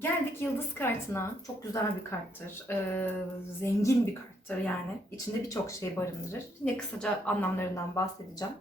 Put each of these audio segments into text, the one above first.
Geldik yıldız kartına. Çok güzel bir karttır. Ee, zengin bir karttır yani. İçinde birçok şey barındırır. Yine kısaca anlamlarından bahsedeceğim.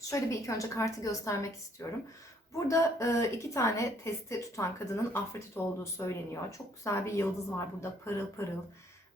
Şöyle bir ilk önce kartı göstermek istiyorum. Burada e, iki tane testi tutan kadının Afrodit olduğu söyleniyor. Çok güzel bir yıldız var burada parıl parıl.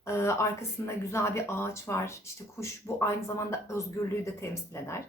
Ee, arkasında güzel bir ağaç var. İşte kuş bu aynı zamanda özgürlüğü de temsil eder.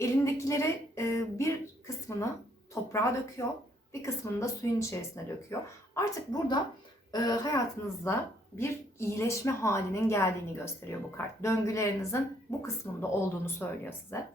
Elindekileri e, bir kısmını toprağa döküyor bir kısmını da suyun içerisine döküyor. Artık burada e, hayatınızda bir iyileşme halinin geldiğini gösteriyor bu kart. Döngülerinizin bu kısmında olduğunu söylüyor size.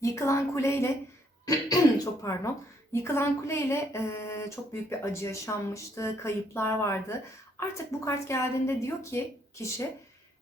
Yıkılan kuleyle çok pardon. Yıkılan kuleyle e, çok büyük bir acı yaşanmıştı, kayıplar vardı. Artık bu kart geldiğinde diyor ki kişi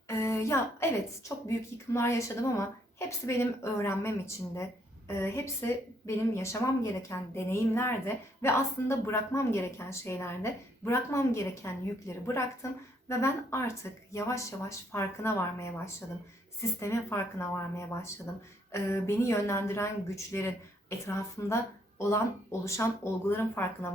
e, ya evet çok büyük yıkımlar yaşadım ama hepsi benim öğrenmem içindi. E, hepsi benim yaşamam gereken deneyimlerdi ve aslında bırakmam gereken şeylerde bırakmam gereken yükleri bıraktım ve ben artık yavaş yavaş farkına varmaya başladım. Sistemin farkına varmaya başladım. E, beni yönlendiren güçlerin etrafımda olan oluşan olguların farkına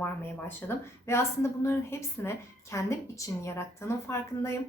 varmaya başladım ve aslında bunların hepsini kendim için yarattığının farkındayım.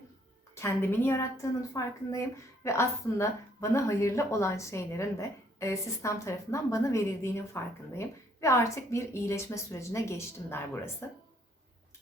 Kendimin yarattığının farkındayım ve aslında bana hayırlı olan şeylerin de sistem tarafından bana verildiğinin farkındayım. Ve artık bir iyileşme sürecine geçtim der burası.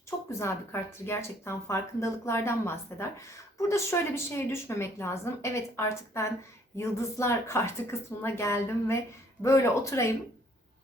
Çok güzel bir karttır. Gerçekten farkındalıklardan bahseder. Burada şöyle bir şeye düşmemek lazım. Evet artık ben yıldızlar kartı kısmına geldim ve böyle oturayım,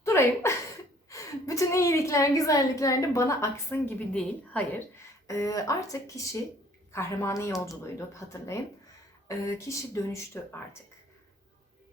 durayım. Bütün iyilikler, güzellikler de bana aksın gibi değil. Hayır. Ee, artık kişi kahramanı yolculuğuydu hatırlayın. Ee, kişi dönüştü artık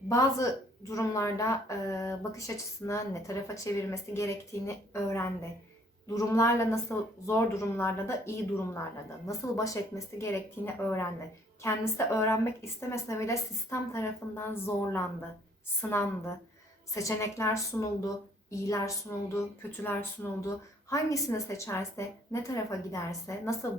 bazı durumlarda e, bakış açısını ne tarafa çevirmesi gerektiğini öğrendi. Durumlarla nasıl zor durumlarla da iyi durumlarla da nasıl baş etmesi gerektiğini öğrendi. Kendisi öğrenmek istemese bile sistem tarafından zorlandı, sınandı. Seçenekler sunuldu, iyiler sunuldu, kötüler sunuldu. Hangisini seçerse, ne tarafa giderse, nasıl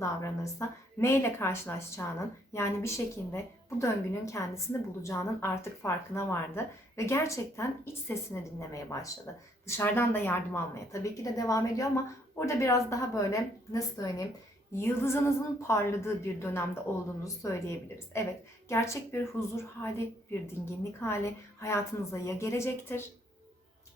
davranırsa, neyle karşılaşacağının yani bir şekilde bu döngünün kendisini bulacağının artık farkına vardı ve gerçekten iç sesini dinlemeye başladı. Dışarıdan da yardım almaya tabii ki de devam ediyor ama burada biraz daha böyle nasıl söyleyeyim yıldızınızın parladığı bir dönemde olduğunuzu söyleyebiliriz. Evet, gerçek bir huzur hali, bir dinginlik hali hayatınıza ya gelecektir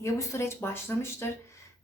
ya bu süreç başlamıştır.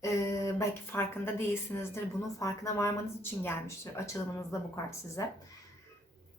Ee, belki farkında değilsinizdir. Bunun farkına varmanız için gelmiştir açılımınızda bu kart size.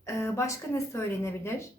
Ee, başka ne söylenebilir?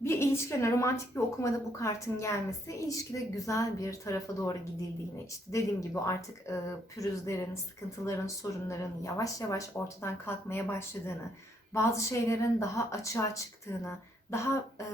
Bir ilişkide, romantik bir okumada bu kartın gelmesi, ilişkide güzel bir tarafa doğru gidildiğini, işte dediğim gibi artık e, pürüzlerin, sıkıntıların, sorunların yavaş yavaş ortadan kalkmaya başladığını, bazı şeylerin daha açığa çıktığını, daha e,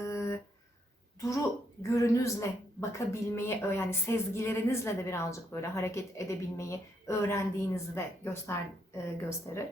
duru görünüzle bakabilmeyi, yani sezgilerinizle de birazcık böyle hareket edebilmeyi öğrendiğinizi de göster, e, gösterir.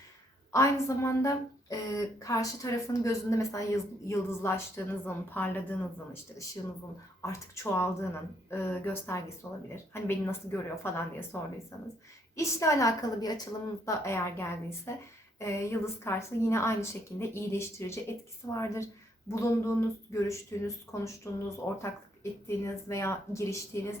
Aynı zamanda e, karşı tarafın gözünde mesela yıldızlaştığınızın, parladığınızın, işte ışığınızın artık çoğaldığının e, göstergesi olabilir. Hani beni nasıl görüyor falan diye sorduysanız. İşle alakalı bir açılımınızda eğer geldiyse e, yıldız kartı yine aynı şekilde iyileştirici etkisi vardır. Bulunduğunuz, görüştüğünüz, konuştuğunuz, ortaklık ettiğiniz veya giriştiğiniz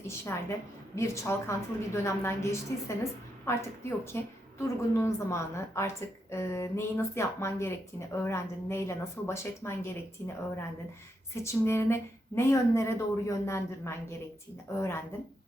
işlerde bir çalkantılı bir dönemden geçtiyseniz artık diyor ki durgunluğun zamanı artık e, neyi nasıl yapman gerektiğini öğrendin, neyle nasıl baş etmen gerektiğini öğrendin, seçimlerini ne yönlere doğru yönlendirmen gerektiğini öğrendin.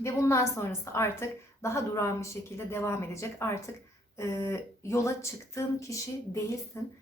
Ve bundan sonrası artık daha durağan bir şekilde devam edecek. Artık e, yola çıktığın kişi değilsin.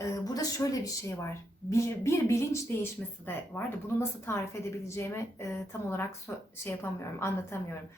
E, burada şöyle bir şey var. Bir, bir bilinç değişmesi de vardı. Bunu nasıl tarif edebileceğimi e, tam olarak so- şey yapamıyorum, anlatamıyorum.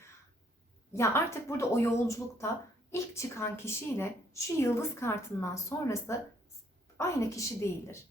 Ya artık burada o yolculukta ilk çıkan kişiyle şu yıldız kartından sonrası aynı kişi değildir.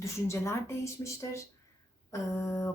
Düşünceler değişmiştir,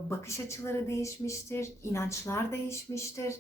bakış açıları değişmiştir, inançlar değişmiştir,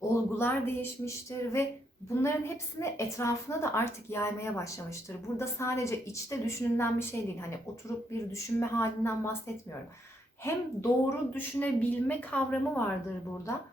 olgular değişmiştir ve bunların hepsini etrafına da artık yaymaya başlamıştır. Burada sadece içte düşünülen bir şey değil. Hani oturup bir düşünme halinden bahsetmiyorum. Hem doğru düşünebilme kavramı vardır burada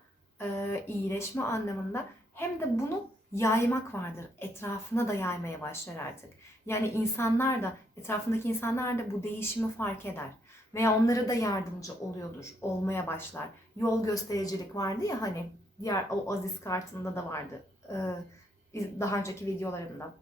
e, iyileşme anlamında hem de bunu yaymak vardır. Etrafına da yaymaya başlar artık. Yani insanlar da, etrafındaki insanlar da bu değişimi fark eder. Veya onlara da yardımcı oluyordur, olmaya başlar. Yol göstericilik vardı ya hani diğer o Aziz kartında da vardı. Ee, daha önceki videolarımda.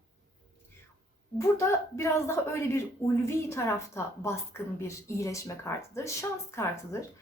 Burada biraz daha öyle bir ulvi tarafta baskın bir iyileşme kartıdır. Şans kartıdır.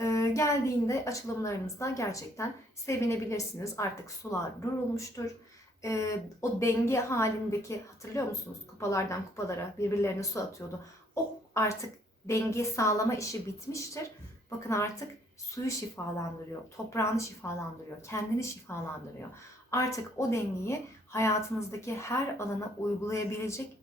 Ee, geldiğinde açılımlarınızda gerçekten sevinebilirsiniz. Artık sular durulmuştur. Ee, o denge halindeki hatırlıyor musunuz? Kupalardan kupalara birbirlerine su atıyordu. O artık denge sağlama işi bitmiştir. Bakın artık suyu şifalandırıyor, toprağını şifalandırıyor, kendini şifalandırıyor. Artık o dengeyi hayatınızdaki her alana uygulayabilecek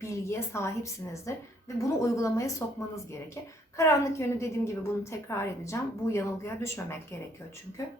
bilgiye sahipsinizdir ve bunu uygulamaya sokmanız gerekir. Karanlık yönü dediğim gibi bunu tekrar edeceğim. Bu yanılgıya düşmemek gerekiyor çünkü.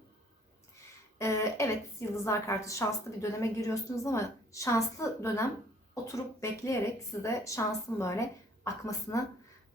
Ee, evet yıldızlar kartı şanslı bir döneme giriyorsunuz ama şanslı dönem oturup bekleyerek size şansın böyle akmasını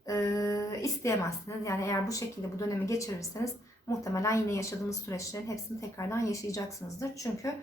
e, isteyemezsiniz. Yani eğer bu şekilde bu dönemi geçirirseniz muhtemelen yine yaşadığınız süreçlerin hepsini tekrardan yaşayacaksınızdır. Çünkü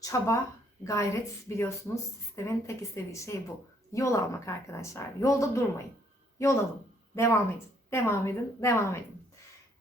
çaba, gayret biliyorsunuz sistemin tek istediği şey bu. Yol almak arkadaşlar. Yolda durmayın. Yol alın. Devam edin. Devam edin. Devam edin.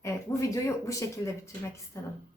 Evet bu videoyu bu şekilde bitirmek istedim.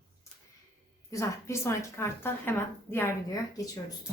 Güzel. Bir sonraki karttan hemen diğer videoya geçiyoruz.